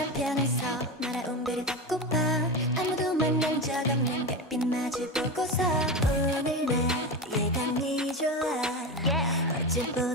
저편에서 날아온 별이 닿고파 아무도 만난 적 없는 별빛 마주 보고서 오늘 나 예감이 좋아. 어제보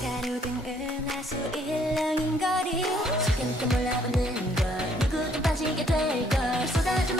가로등 은하수 일렁인 거리. 지금도 몰라보는 걸 누구든 빠지게 될걸. 쏟아져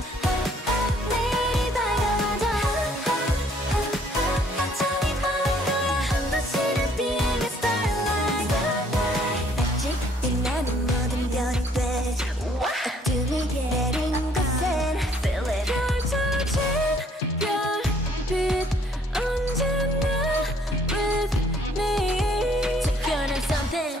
something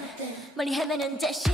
멀리 헤매는 대신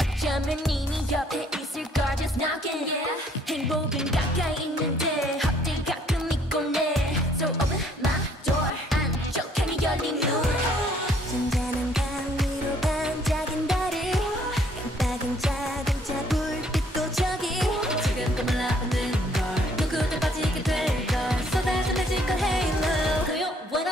어쩌면 이미 옆에 있을 걸 just knocking 행복은 가까이 있는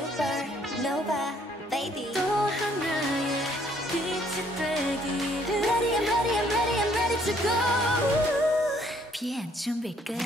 supernova baby 또 하나의 빛이 되기를 Ready I'm ready I'm ready I'm ready to go 비엔 준비 끝